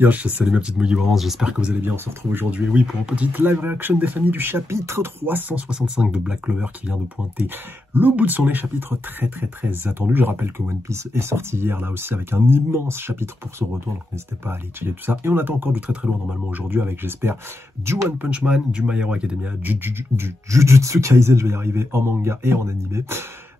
Yo, salut ma petite Mugi j'espère que vous allez bien, on se retrouve aujourd'hui, oui, pour une petite live reaction des familles du chapitre 365 de Black Clover qui vient de pointer le bout de son nez, chapitre très très très attendu. Je rappelle que One Piece est sorti hier là aussi avec un immense chapitre pour son retour, donc n'hésitez pas à aller checker tout ça. Et on attend encore du très très lourd normalement aujourd'hui avec, j'espère, du One Punch Man, du My Hero Academia, du, du, du, du Jujutsu Kaisen, je vais y arriver, en manga et en animé.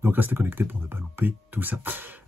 Donc restez connectés pour ne pas louper tout ça.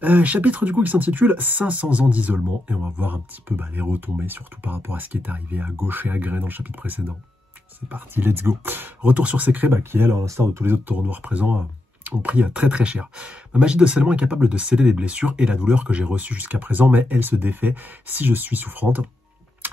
Euh, chapitre du coup qui s'intitule 500 ans d'isolement et on va voir un petit peu bah, les retombées surtout par rapport à ce qui est arrivé à gauche et à grès dans le chapitre précédent. C'est parti, let's go. Retour sur Secret bah, qui elle, à l'instar de tous les autres tours noirs présents, euh, ont pris euh, très très cher. Ma magie de scellement est capable de sceller les blessures et la douleur que j'ai reçue jusqu'à présent, mais elle se défait si je suis souffrante.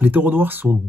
Les taureaux noirs sont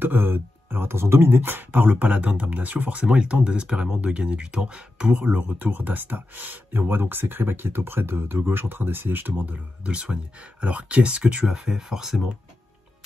alors attention, dominé par le paladin Damnatio, forcément il tente désespérément de gagner du temps pour le retour d'Asta. Et on voit donc Secret bah, qui est auprès de, gauche en train d'essayer justement de le, soigner. Alors qu'est-ce que tu as fait forcément?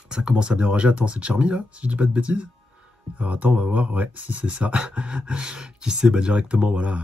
Ça commence à bien enrager. Attends, c'est Charmy là, si je dis pas de bêtises? Alors attends, on va voir, ouais, si c'est ça, qui s'est bah, directement voilà,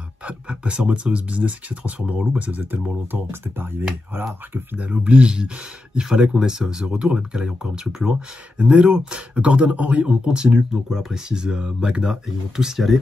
passé en mode service business et qui s'est transformé en loup, bah, ça faisait tellement longtemps que c'était pas arrivé. Voilà, alors que final oblige, il, fallait qu'on ait ce, retour, même qu'elle aille encore un petit peu plus loin. Nero, Gordon, Henry, on continue, donc voilà, précise euh, Magna, et ils vont tous y aller.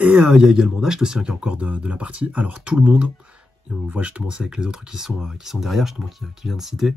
Et euh, il y a également Nash aussi, hein, qui est encore de, la partie. Alors tout le monde, et on voit justement ça avec les autres qui sont, euh, qui sont derrière, justement, qui, qui vient de citer.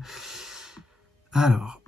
Alors,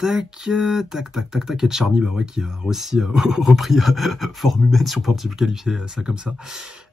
tac, tac, tac, tac, tac, et Charmy, bah ouais, qui a aussi euh, repris euh, forme humaine, si on peut un petit peu qualifier euh, ça comme ça.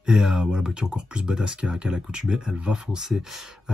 Et voilà, bah, qui est encore plus badass qu'à l'accoutumée. Elle va foncer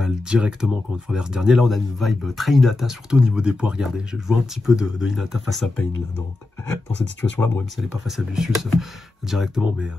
directement quand on traverse dernier. Là, on a une vibe très Inata, surtout au niveau des poids. Regardez, je vois un petit peu de, de Inata face à Pain là, dans, dans cette situation-là. Bon, même si elle n'est pas face à Lucius directement, mais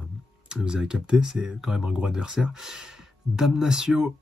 vous avez capté, c'est quand même un gros adversaire. Damnatio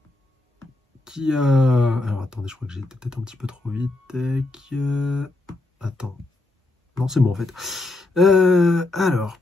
qui a... Alors attendez, je crois que j'ai été peut-être un petit peu trop vite. Euh, attends. Non, c'est bon en fait. Euh, alors.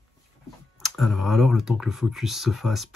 Alors, alors, le temps que le focus se fasse.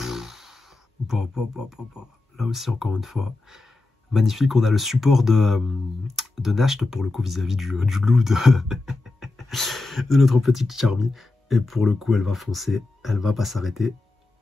Là aussi, encore une fois. Magnifique, on a le support de, euh, de Nasht pour le coup vis-à-vis du, du loup de, notre petite Charmy. Et pour le coup, elle va foncer, elle va pas s'arrêter.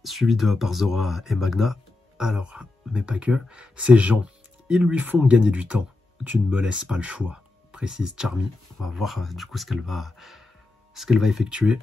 Suivi de, par Zora et Magna. Alors, mais pas que. Ces gens, ils lui font gagner du temps. Tu ne me laisses pas le choix, précise Charmy. On va voir euh, du coup ce qu'elle va, effectuer.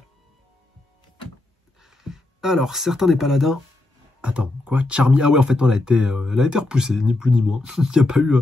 Alors, certains des paladins... Attends, quoi? Charmy Ah ouais, en fait, elle, a été, euh, elle a été repoussée, ni plus ni moins. il n'y a, pas eu, euh,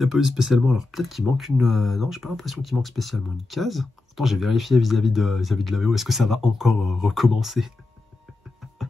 a pas eu spécialement... Alors, peut-être qu'il manque une... non, j'ai pas l'impression qu'il manque spécialement une case. Pourtant, j'ai vérifié vis-à-vis de, vis -vis de la VO. Est-ce que ça va encore recommencer?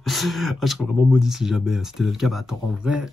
Ah, je serais vraiment maudit si jamais c'était le cas. Bah attends, en vrai,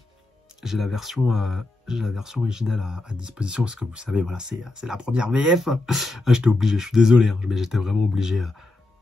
j'ai la version euh, la version originale à, disposition parce que vous savez voilà c'est la première VF ah, j'étais obligé je suis désolé hein, mais j'étais vraiment obligé euh,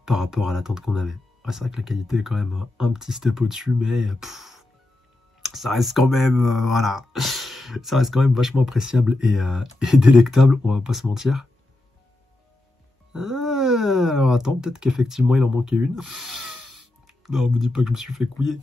par rapport à l'attente qu'on avait. C'est vrai que la qualité est quand même un petit step au dessus mais ça reste quand même euh, voilà. Ça reste quand même vachement appréciable et délectable on va pas se mentir. Alors attends peut-être qu'effectivement il en manquait une non, me dis pas que je me suis fait couiller.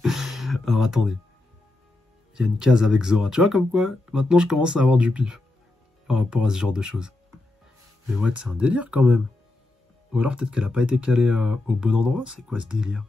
Alors attendez. Il y a une case avec Zora. Tu vois comme quoi Maintenant je commence à avoir du pif. Par rapport à ce genre de choses. Mais ouais, c'est un délire quand même. Ou alors peut-être qu'elle a pas été calée euh, au bon endroit. C'est quoi ce délire?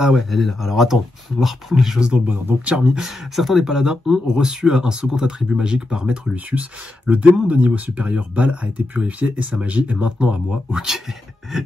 Ah ouais, elle est là. Alors attends, on va reprendre les choses dans le bon ordre. Donc Charmy, certains des paladins ont reçu un second attribut magique par Maître Lucius. Le démon de niveau supérieur, Bal, a été purifié et sa magie est maintenant à moi. Ok.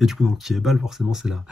Et du coup, donc qui est Bal Forcément, c'est la,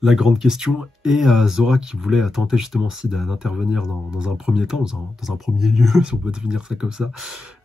la grande question. Et euh, Zora qui voulait tenter justement aussi d'intervenir dans, un premier temps, dans un, premier lieu, si on peut définir ça comme ça,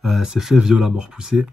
euh, s'est fait viola mort poussé.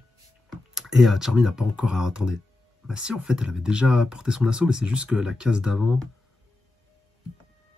Et euh, Charmy n'a pas encore... À... Attendez. Bah si, en fait, elle avait déjà porté son assaut, mais c'est juste que la case d'avant...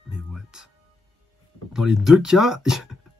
Mais what? Dans les deux cas,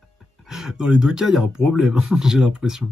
dans les deux cas, il y a un problème, j'ai l'impression.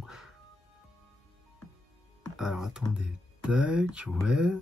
Alors, attendez. Tac, ouais.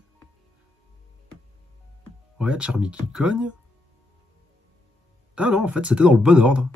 Ouais, Charmy qui cogne. Ah non, en fait, c'était dans le bon ordre.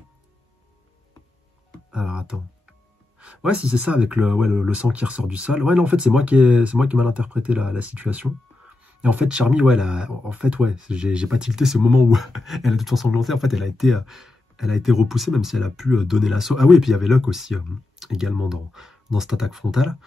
Alors, attends. Ouais, si c'est ça, avec le, ouais, le, sang qui ressort du sol. Ouais, non, en fait, c'est moi qui ai, moi qui ai mal interprété la situation. Et en fait, Charmy, ouais, en fait, ouais, j'ai pas tilté ce moment où elle a tout ensanglanté. En fait, elle a été, euh, elle a été repoussée, même si elle a pu euh, donner l'assaut. Ah oui, et puis il y avait Locke aussi, euh, également dans, dans cette attaque frontale.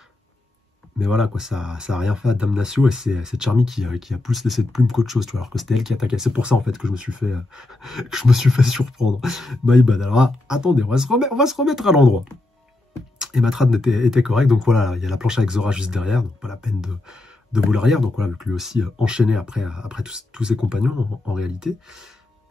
mais voilà, quoi, ça ça a rien fait à Damnatio et c'est Charmy qui, qui, a plus laissé de plumes qu'autre chose, tu alors que c'était elle qui attaquait. C'est pour ça, en fait, que je me suis fait, je me suis fait surprendre. My bad. Alors, attendez, on va se remettre, on va se remettre à l'endroit. Et ma trad était, était correcte, donc voilà, il y a la planche avec Zora juste derrière, donc pas la peine de, de voler arrière. Donc voilà, vu lui aussi enchaîné après, après tous, ses compagnons, en, réalité.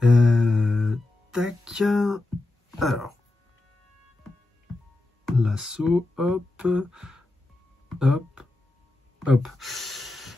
Euh, tac. Alors. L'assaut, hop. Hop. Hop.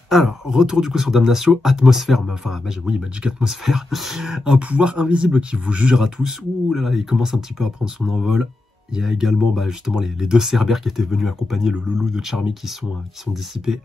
Alors, retour du coup sur Damnatio, atmosphère, enfin, oui, Magic Atmosphère, un pouvoir invisible qui vous jugera tous. Ouh là là, il commence un petit peu à prendre son envol. Il y a également bah, justement les, deux cerbères qui étaient venus accompagner le loulou de Charmy qui sont, euh, qui sont dissipés.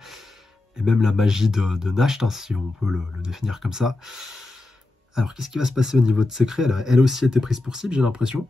Et même la magie de, de Nasht, hein, si on peut le, définir comme ça. Alors, qu'est-ce qui va se passer au niveau de secret elle, elle a aussi été prise pour cible, j'ai l'impression.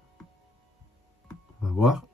On va voir.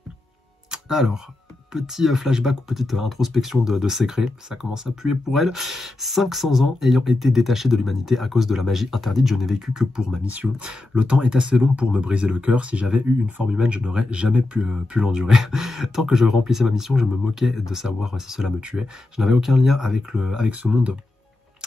Alors, petit euh, flashback ou petite euh, introspection de, secret, ça commence à puer pour elle. 500 ans ayant été détaché de l'humanité à cause de la magie interdite, je n'ai vécu que pour ma mission. Le temps est assez long pour me briser le cœur. Si j'avais eu une forme humaine, je n'aurais jamais pu, euh, pu l'endurer. Tant que je remplissais ma mission, je me moquais de savoir si cela me tuait. Je n'avais aucun lien avec, le, avec ce monde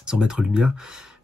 sans mettre lumière.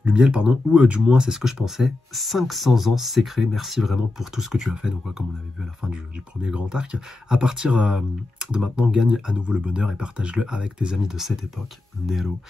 Lumiel, pardon, ou euh, du moins c'est ce que je pensais, 500 ans secret, merci vraiment pour tout ce que tu as fait, donc comme on avait vu à la fin du, premier grand arc, à partir euh, de maintenant, gagne à nouveau le bonheur et partage-le avec tes amis de cette époque, Nero.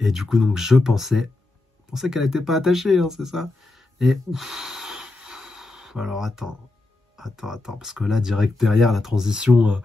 Et du coup, donc je pensais, pensais qu'elle n'était pas attachée, hein, c'est ça? Et, alors attends, attends, attends, parce que là, direct derrière la transition, euh,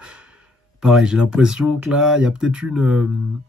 pareil, j'ai l'impression que là, il y a peut-être une...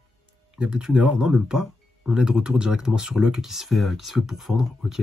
il y a peut-être une erreur, non, même pas. On est de retour directement sur Luck qui se fait, euh, qui se fait pourfendre. Ok.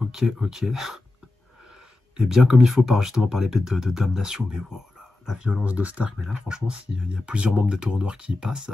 Ok, ok. Et bien comme il faut par justement par l'épée de, damnation. Mais voilà, la violence de Stark. Mais là, franchement, s'il y a plusieurs membres des taureaux noirs qui y passent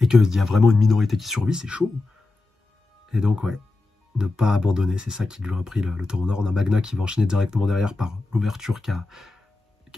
et qu'il y a vraiment une minorité qui survit, c'est chaud. Et donc, ouais, ne pas abandonner, c'est ça qui lui a pris le, taureau noir. On a Magna qui va enchaîner directement derrière par l'ouverture qu'a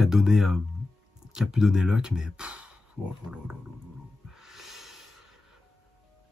donné, euh, pu donner Luck. Mais oh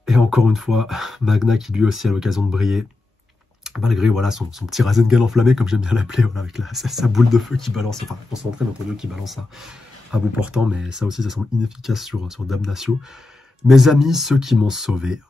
et encore une fois, Magna qui lui aussi a l'occasion de briller. Malgré voilà, son, petit Rasengan enflammé, comme j'aime bien l'appeler, voilà, avec sa, boule de feu qui balance, enfin concentré notre dieu qui balance à, bout portant, mais ça aussi ça semble inefficace sur, sur Damnatio. Mes amis, ceux qui m'ont sauvé.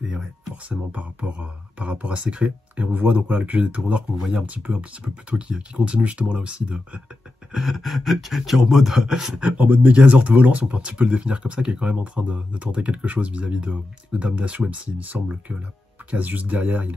et ouais, forcément par rapport, à, par rapport à Secret. Et on voit donc voilà le QG des tourneurs qu'on voyait un petit peu, un petit peu plus tôt, qui continue justement là aussi de, qui est en mode, en mode Megazord volant, si on peut un petit peu le définir comme ça, qui est quand même en train de, tenter quelque chose vis-à-vis de, Damnation, même s'il me semble que la case juste derrière, il,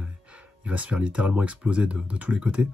va se faire littéralement exploser de, tous les côtés.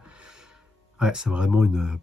Ouais, c'est vraiment une...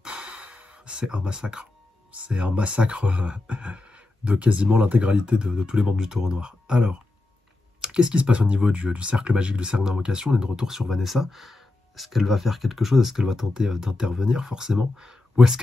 C'est un massacre. C'est un massacre euh, de quasiment l'intégralité de, tous les membres du taureau noir. Alors, qu'est-ce qui se passe au niveau du, cercle magique du cercle d'invocation On est de retour sur Vanessa. Est-ce qu'elle va faire quelque chose? Est-ce qu'elle va tenter euh, d'intervenir Forcément? Où est-ce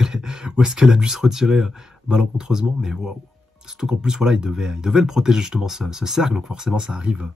qu'elle a dû se retirer euh, malencontreusement Mais waouh Surtout qu'en plus, voilà, il devait, le protéger justement ce, cercle, donc forcément ça arrive,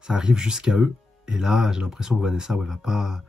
ça arrive jusqu'à eux. Et là, j'ai l'impression que Vanessa, ouais, va pas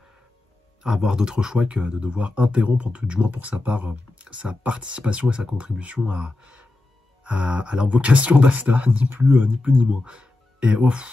avoir d'autre choix que de devoir interrompre, du moins pour sa part, euh, sa participation et sa contribution à, l'invocation d'Asta, ni plus, euh, ni plus ni moins. Et ouf,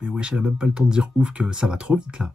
mais wesh, elle a même pas le temps de dire ouf que ça va trop vite là.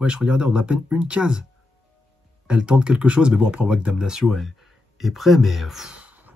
Ouais, je regardais, on a à peine une case elle tente quelque chose, mais bon, après on voit que Damnatio est, prêt, mais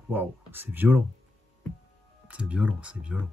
waouh, c'est violent. C'est violent, c'est violent.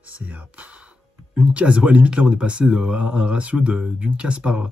C'est euh, une case, ou à la limite là on est passé à un ratio d'une case par,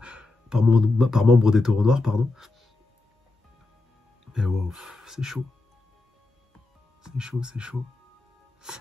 par, par membre des taureaux noirs, pardon. Mais waouh, c'est chaud. C'est chaud, c'est chaud.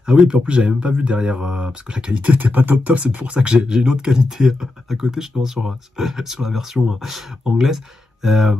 Ah oui, puis en plus, j'avais même pas vu derrière, euh, parce que la qualité était pas top top, c'est pour ça que j'ai une autre qualité à côté, justement, sur, sur la version euh, anglaise. Euh,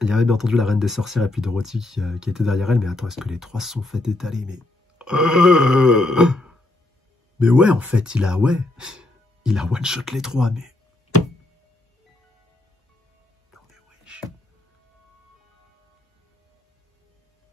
il y avait bien entendu la reine des sorcières et puis Dorothy qui, euh, était derrière elle. Mais attends, est-ce que les trois sont fait étaler Mais. Mais ouais, en fait, il a. Ouais. Il a one-shot les trois, mais.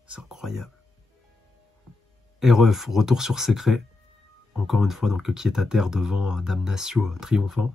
C'est incroyable. Et retour sur secret. Encore une fois, donc, qui est à terre devant Damnatio euh, triomphant.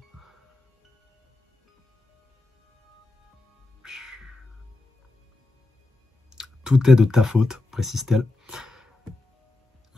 Tout est de ta faute, précise-t-elle.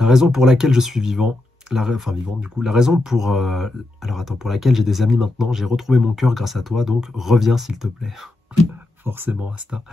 La raison pour laquelle je suis vivant, enfin vivant du coup, la raison pour, euh, alors attends, pour laquelle j'ai des amis maintenant, j'ai retrouvé mon cœur grâce à toi, donc reviens s'il te plaît. Forcément, Asta.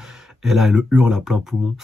Et là, elle hurle à plein poumon.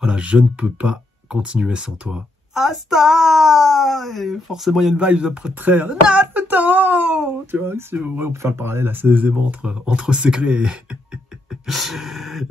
Voilà, je ne peux pas continuer sans toi. Asta forcément, il y a une vibe de très Naruto Tu vois, si, on peut faire le parallèle assez aisément entre, entre Secret et,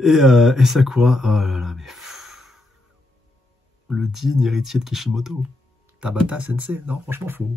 et, euh, et, Sakura. Oh là là, mais... Le digne héritier de Kishimoto. Tabata Sensei. Non, franchement, fou.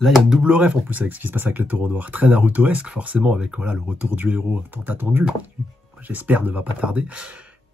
Là, il y a une double ref en plus avec ce qui se passe avec le taureau noir. Très Naruto-esque, forcément, avec voilà, le retour du héros tant attendu. J'espère ne va pas tarder.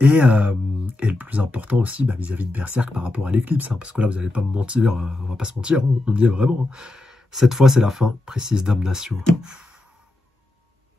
Et, euh, et, le plus important aussi bah, vis-à-vis de Berserk par rapport à l'éclipse, hein, parce que là vous n'allez pas me mentir, euh, on va pas se mentir, on, y est vraiment. Hein. Cette fois c'est la fin, précise Damnatio.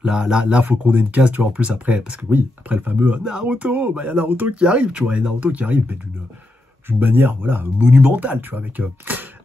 Là, là, là, faut qu'on ait une case, tu vois, en plus après, parce que oui, après le fameux Naruto, bah il y a Naruto qui arrive, tu vois, et Naruto qui arrive d'une manière, voilà, monumentale, tu vois, avec euh,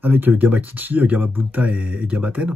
avec Gamakichi, Gamabunta et, et Gamaten.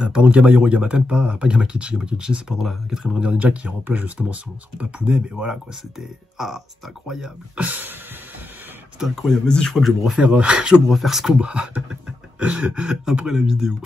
Euh, pardon, Gamayoro Yamaten, pas, pas Gamakichi. Gamakichi, c'est pendant la quatrième guerre ninja qui remplace justement son, son papounet, mais voilà, quoi, c'était, ah, c'est incroyable. C'était incroyable. Vas-y, je crois que je vais me refaire, euh, je vais me refaire ce combat. Après la vidéo.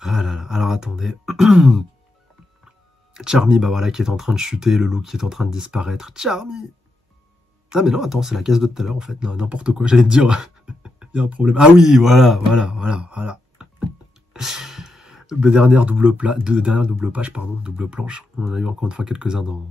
Ah là là, alors attendez. Charmy, bah voilà, qui est en train de chuter, le loup qui est en train de disparaître. Charmy Ah mais non, attends, c'est la case de tout à l'heure, en fait. N'importe quoi, j'allais te dire, il y a un problème. Ah oui, voilà, voilà, voilà, voilà dernière double, de, dernière double page, pardon, double planche. On en a eu encore une fois quelques-uns dans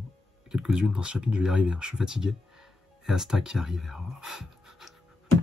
quelques-unes dans ce chapitre. Je vais y arriver, hein. je suis fatigué. Et Asta qui arrive.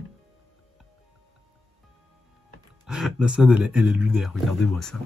La scène, elle est, elle est lunaire. Regardez-moi ça.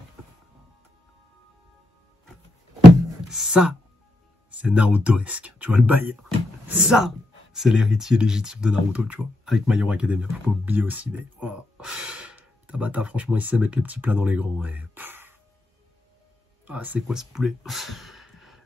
Ça, c'est Naruto-esque. Tu vois le bail Ça, c'est l'héritier légitime de Naruto, tu vois. Avec My Hero Academia. Faut pas oublier aussi, mais... Tabata, franchement, il sait mettre les petits plats dans les grands. Et... Ah, c'est quoi ce poulet?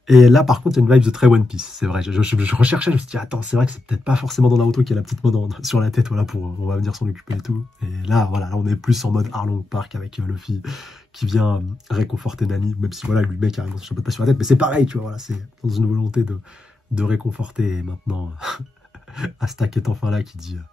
Et là, par contre, il y a une vibe de très One Piece. C'est vrai. Je, recherchais, je me suis dit, attends, c'est vrai que c'est peut-être pas forcément dans Naruto qui a la petite main sur la tête, voilà, pour, on va venir s'en occuper et tout. Et là, voilà, là, on est plus en mode Arlong Park avec euh, Luffy qui vient euh, réconforter Nami, même si, voilà, lui, mec, carrément son chapeau de pas sur la tête. Mais c'est pareil, tu vois, voilà, c'est dans une volonté de, de réconforter. Et maintenant, Asta qui est enfin là, qui dit, euh,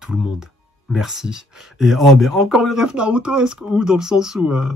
tout le monde Merci. Et oh, mais encore une ref Naruto, est-ce ou dans le sens où, euh,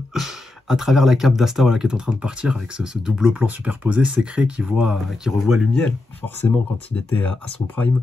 à travers la cape d'Asta qui est en train de partir, avec ce, double plan superposé, créé qui voit, qui revoit Lumiel, forcément, quand il était à, son prime.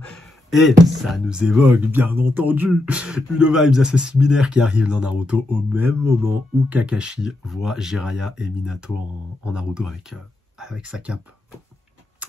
Et ça nous évoque, bien entendu, une vibe assez similaire qui arrive dans Naruto au même moment où Kakashi voit Jiraiya et Minato en, Naruto avec, euh, avec sa cape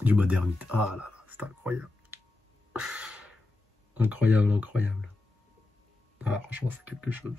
du modernite. Ah là là, c'est incroyable. Incroyable, incroyable. Ah, franchement, c'est quelque chose.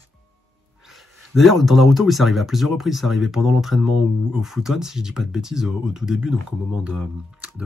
D'ailleurs, dans Naruto, oui, c'est arrivé à plusieurs reprises. C'est arrivé pendant l'entraînement au Futon, si je dis pas de bêtises, au, tout début, donc au moment de,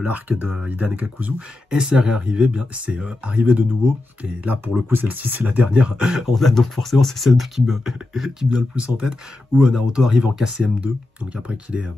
l'arc de Hidan Kakuzu. Et c'est arrivé, bien, c'est euh, arrivé de nouveau. Et là, pour le coup, celle-ci, c'est la dernière en date, donc forcément, c'est celle qui me, qui me vient le plus en tête, où euh, Naruto arrive en KCM2, donc après qu'il ait euh,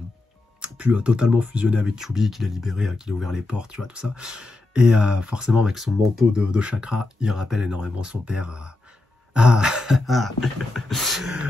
pu totalement fusionner avec Kyubi, qu'il a libéré, qu'il a ouvert les portes, tu vois, tout ça. Et forcément, avec son manteau de, chakra, il rappelle énormément son père ah,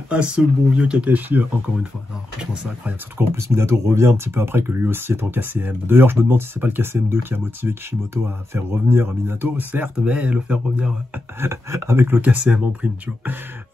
ah, ce bon vieux Kakashi, euh, encore une fois. franchement, c'est incroyable. Surtout qu'en plus, Minato revient un petit peu après que lui aussi est en KCM. D'ailleurs, je me demande si c'est pas le KCM2 qui a motivé Kishimoto à faire revenir Minato, certes, mais le faire revenir avec le KCM en prime, tu vois.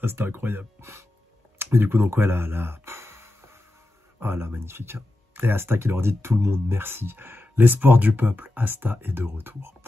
Ah, C'était incroyable. Et du coup, donc, ouais, là, là... Ah là, magnifique. Et Asta qui leur dit tout le monde merci. L'espoir du peuple, Asta est de retour.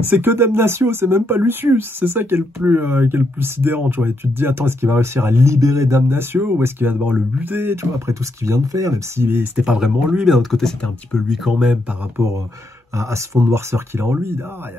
C'est que Damnatio, c'est même pas Lucius. C'est ça qui est le plus, euh, le plus sidérant, tu vois. Et tu te dis, attends, est-ce qu'il va réussir à libérer Damnatio ou est-ce qu'il va devoir le buter, tu vois, après tout ce qu'il vient de faire, même si c'était pas vraiment lui, mais d'un autre côté, c'était un petit peu lui quand même par rapport euh, à, ce fond de noirceur qu'il a en lui. Ah,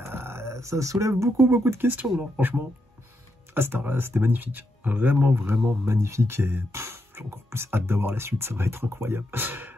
ça soulève beaucoup, beaucoup de questions, non, franchement. Ah, c'était magnifique. Vraiment, vraiment magnifique j'ai encore plus hâte d'avoir la suite, ça va être incroyable.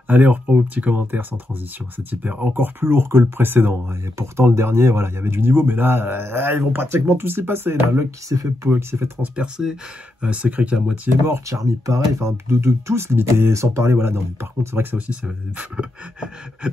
Allez, on reprend vos petits commentaires sans transition. C'est hyper encore plus lourd que le précédent. Et pourtant, le dernier, voilà, il y avait du niveau, mais là, euh, ils vont pratiquement tous y passer. Là, Luck qui s'est fait, qui s'est fait transpercer, euh, Secret qui à moitié mort, Charmy pareil, enfin, de, de, tous limité, sans parler, voilà. Non, mais par contre, c'est vrai que ça aussi, c'est...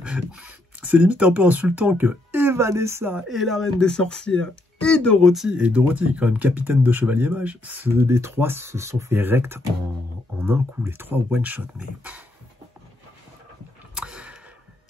c'est limite un peu insultant que Evanessa et la reine des sorcières et Dorothy, et Dorothy quand même capitaine de Chevalier Mage, les trois se sont fait rect en, un coup, les trois one-shot, mais...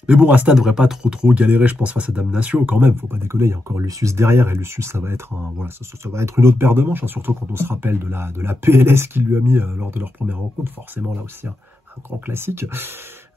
Mais bon, Asta devrait pas trop trop galérer, je pense, face à Damnatio quand même. Faut pas déconner, il y a encore Lucius derrière et Lucius, ça va être un, voilà, ça, va être une autre paire de manches, hein, surtout quand on se rappelle de la de la PLS qu'il lui a mis euh, lors de leur première rencontre. Forcément, là aussi un, grand classique.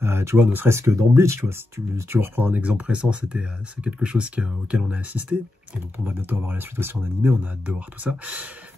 Euh, tu vois, ne serait-ce que dans Bleach, tu vois, si tu, tu reprends un exemple récent, c'était euh, c'est quelque chose auquel on a assisté et donc on va bientôt avoir la suite aussi en animé. On a hâte de voir tout ça.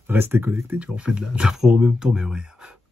Restez connectés, tu vois, on fait de la, de la en même temps, mais ouais,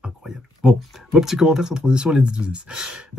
incroyable. Bon, vos petits commentaires sans transition, let's do this.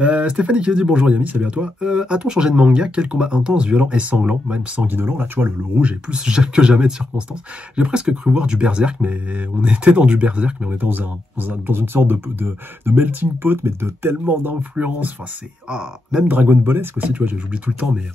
Euh, Stéphanie qui nous dit bonjour Yami, salut à toi. Euh, A-t-on changé de manga? Quel combat intense, violent et sanglant, même sanguinolent Là, tu vois, le, rouge est plus que jamais de circonstances. J'ai presque cru voir du berserk, mais on était dans du berserk, mais on était dans, un, dans, une sorte de, de, de, melting pot, mais de tellement d'influence. Enfin, c'est ah, même Dragon Ballesque aussi, tu vois, j'oublie tout le temps, mais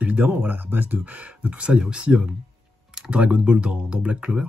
évidemment, voilà, à la base de, de tout ça, il y a aussi euh, Dragon Ball dans, dans Black Clover.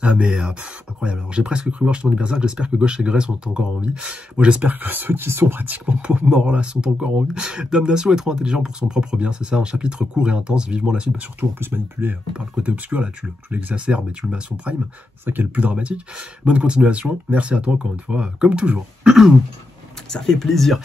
Ah mais euh, incroyable. Alors j'ai presque cru voir justement du Berserk. J'espère que Gauche et Grey sont encore en vie. Moi j'espère que ceux qui sont pratiquement morts là sont encore en vie. Damnation est trop intelligent pour son propre bien. C'est ça, un chapitre court et intense. Vivement la suite. Bah, surtout en plus manipulé euh, par le côté obscur. Là tu l'exacerbes et tu le mets à son prime. C'est ça qui est le plus dramatique. Bonne continuation. Merci à toi encore une fois. Comme toujours. Ça fait plaisir.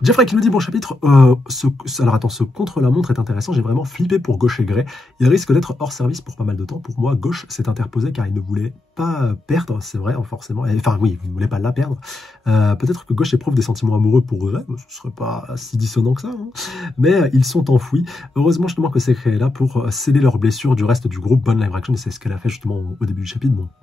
Jeffrey qui nous dit bon chapitre. Euh, ce, alors attends, ce contre-la-montre est intéressant. J'ai vraiment flippé pour Gauche et Grey. Il risque d'être hors service pour pas mal de temps. Pour moi, Gauche s'est interposé car il ne voulait pas perdre, c'est vrai, forcément. Enfin oui, il ne voulait pas la perdre. Euh, peut-être que Gauche éprouve des sentiments amoureux pour Grey. Ce serait pas si dissonant que ça. Hein. Mais euh, ils sont enfouis. Heureusement justement que c'est créé là pour sceller leurs blessures du reste du groupe Bonne Live Action. C'est ce qu'elle a fait justement au début du chapitre. Bon,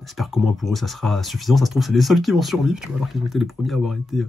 j'espère qu'au moins pour eux ça sera suffisant. Ça se trouve c'est les seuls qui vont survivre, tu vois, alors qu'ils ont été les premiers à avoir été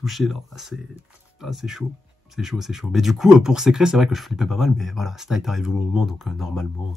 touché. Non, c'est chaud. C'est chaud, c'est chaud. Mais du coup, pour Secret, c'est vrai que je flippais pas mal, mais voilà, Sta est arrivé au moment, donc euh, normalement,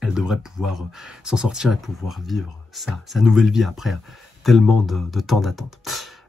elle devrait pouvoir euh, s'en sortir et pouvoir vivre sa, sa nouvelle vie après tellement de, temps d'attente.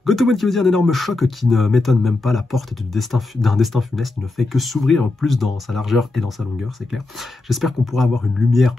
Gotomon qui veut dire un énorme choc qui ne m'étonne même pas, la porte d'un destin, destin funeste ne fait que s'ouvrir plus dans sa largeur et dans sa longueur, c'est clair. J'espère qu'on pourra avoir une lumière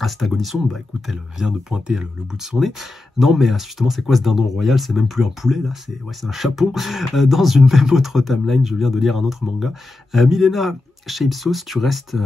Astagonisson, bah écoute, elle vient de pointer le, bout de son nez. Non, mais euh, justement, c'est quoi ce dindon royal? C'est même plus un poulet, là, c'est ouais, un chapon. Euh, dans une même autre timeline, je viens de lire un autre manga. Euh, Milena Shapesauce, tu restes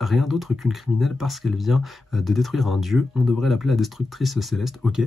rien d'autre qu'une criminelle parce qu'elle vient de détruire un dieu. On devrait l'appeler la destructrice céleste. Ok,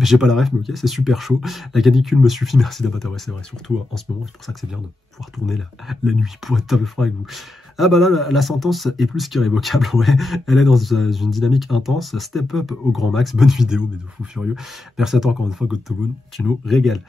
j'ai pas la ref, mais ok, c'est super chaud. La canicule me suffit, merci d'abattre. Ouais, c'est vrai, surtout en ce moment, c'est pour ça que c'est bien de pouvoir tourner la, la nuit pour être tout franc avec vous. Ah bah là, la, sentence est plus qu'irrévocable, ouais. Elle est dans une dynamique intense. Step up au grand max. Bonne vidéo, mais de fou furieux. Merci à toi encore une fois, Godtoboon. Tu nous régales.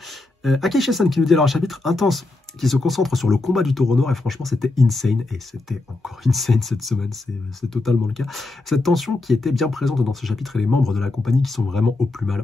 Euh, Akeisha-san qui nous dit alors un chapitre intense qui se concentre sur le combat du taureau noir et franchement c'était insane et c'était encore insane cette semaine, c'est totalement le cas. Cette tension qui était bien présente dans ce chapitre et les membres de la compagnie qui sont vraiment au plus mal.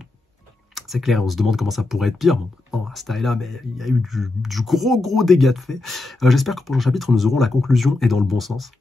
C'est clair, on se demande comment ça pourrait être pire. Bon, non, est là, mais il y a eu du, gros, gros dégât de fait. Euh, j'espère que pour le chapitre, nous aurons la conclusion et dans le bon sens.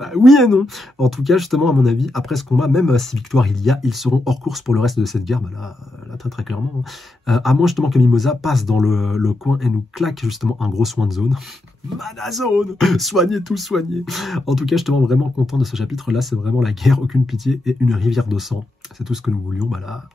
Bah, oui et non. En tout cas, justement, à mon avis, après ce combat, même si victoire il y a, ils seront hors course pour le reste de cette guerre. Bah là, là très très clairement. Hein. Euh, à moins justement que Mimosa passe dans le, le, coin et nous claque justement un gros soin de zone. Mana zone Soignez tout, soignez En tout cas, justement, vraiment content de ce chapitre. Là, c'est vraiment la guerre, aucune pitié et une rivière de sang. C'est tout ce que nous voulions. Bah là...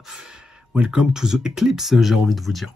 Welcome to the Eclipse, j'ai envie de vous dire.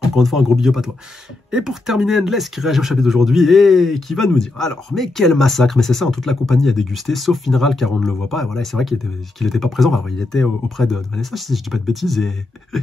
Encore une fois, un gros big toi. Et pour terminer, Endless qui réagit au chapitre d'aujourd'hui et qui va nous dire Alors, mais quel massacre Mais c'est ça, hein, toute la compagnie a dégusté, sauf Finral car on ne le voit pas. Et voilà, c'est vrai qu'il n'était était pas présent. Il était auprès de, Vanessa, si je dis pas de bêtises. Et, et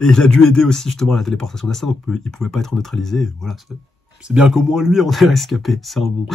il a dû aider aussi justement à la téléportation d'Assa, donc il pouvait pas être neutralisé. voilà, c'est bien qu'au moins lui en ait rescapé, c'est un bon.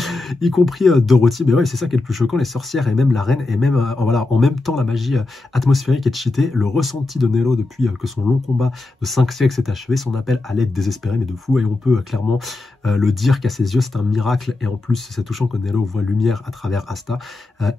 Y compris euh, Dorothy, mais ouais, c'est ça qui est le plus choquant, les sorcières et même la reine, et même, euh, voilà, en même temps la magie euh, atmosphérique est cheatée, le ressenti de Nero depuis que son long combat de 5 siècles s'est achevé, son appel à l'aide désespérée, mais de fou, et on peut clairement le dire qu'à ses yeux c'est un miracle, et en plus c'est touchant que Nero voit lumière à travers Asta,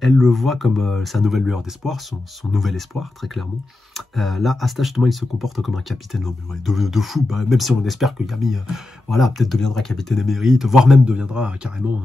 elle le voit comme sa nouvelle lueur d'espoir, son, nouvel espoir, très clairement. Là, Asta justement, il se comporte comme un capitaine, de, fou, bah, même si on espère que Yami, voilà, peut-être deviendra capitaine émérite, voire même deviendra carrément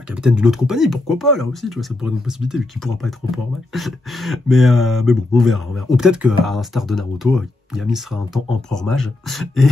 un capitaine d'une autre compagnie, pourquoi pas, là aussi, tu vois, ça pourrait être une possibilité, vu qu'il pourra pas être en match. mais, euh, mais bon, on verra, on verra. Ou peut-être qu'à l'instar de Naruto, Yami sera un temps empereur mage, et,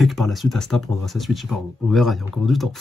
et que par la suite, Asta prendra sa suite, je sais pas, on, verra, il y a encore du temps.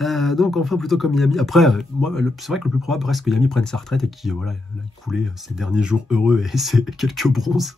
Euh, donc enfin plutôt comme Yami. Après, euh, c'est vrai que le plus probable reste que Yami prenne sa retraite et qu'il voilà, a coulé ses derniers jours heureux et ses quelques bronzes.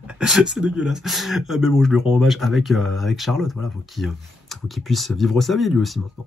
c'est dégueulasse. Euh, mais bon, je lui rends hommage avec, euh, avec Charlotte. Voilà, faut qu'il euh, puisse vivre sa vie lui aussi maintenant.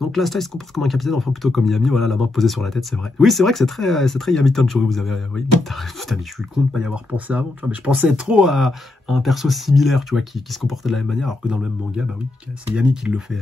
Donc là, il se comporte comme un capitaine, enfin plutôt comme Yami, voilà, la main posée sur la tête, c'est vrai. Oui, c'est vrai que c'est très, c'est très Yami Tanchuri, vous avez, oui, putain, mais je suis con de pas y avoir pensé avant, mais je pensais trop à, un perso similaire, tu vois, qui, qui, se comportait de la même manière, alors que dans le même manga, bah oui, c'est Yami qui le fait,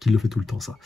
qui le fait tout le temps, ça.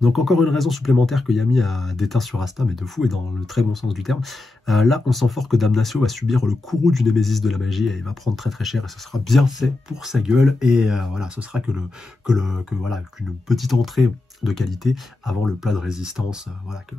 Donc encore une raison supplémentaire que Yami a déteint sur Asta, mais de fou, et dans le très bon sens du terme. Euh, là, on sent fort que Damnatio va subir le courroux du Némésis de la magie, et il va prendre très très cher, et ce sera bien fait pour sa gueule, et euh, voilà, ce sera que le, que le, que voilà, qu'une petite entrée de qualité avant le plat de résistance, euh, voilà, que,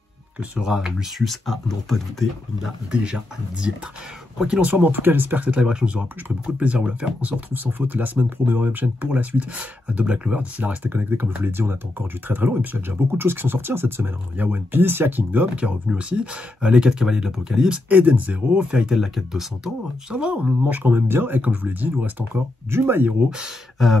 sera Lucius à n'en pas douter, on a déjà d'y être. Quoi qu'il en soit, mais en tout cas, j'espère que cette live action vous aura plu. Je ferai beaucoup de plaisir à vous la faire. On se retrouve sans faute la semaine pro, même chaîne pour la suite de Black Clover. D'ici là, restez connectés. Comme je vous l'ai dit, on attend encore du très très long. Et puis, il y a déjà beaucoup de choses qui sont sorties hein, cette semaine. Hein. Il y a One Piece, il y a Kingdom qui est revenu aussi, euh, les 4 Cavaliers de l'Apocalypse, Eden Zero, Fairy Tail la quête de 100 ans. Ça va, on mange quand même bien. Et comme je vous l'ai dit, il nous reste encore du My Hero, euh,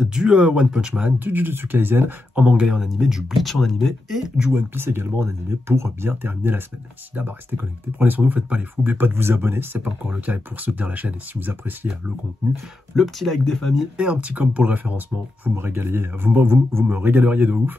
du euh, One Punch Man, du Jujutsu Kaisen en manga et en animé, du Bleach en animé et du One Piece également en animé pour bien terminer la semaine. D'ici là, bah, restez connectés. Prenez soin de vous, faites pas les fous. N'oubliez pas de vous abonner si ce n'est pas encore le cas et pour soutenir la chaîne et si vous appréciez le contenu. Le petit like des familles et un petit com pour le référencement. Vous me régaliez, vous, me régaleriez de ouf.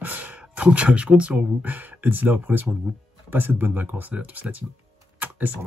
Donc, je compte sur vous. Et d'ici là, prenez soin de vous. Passez de bonnes vacances. À tous la team. Et sans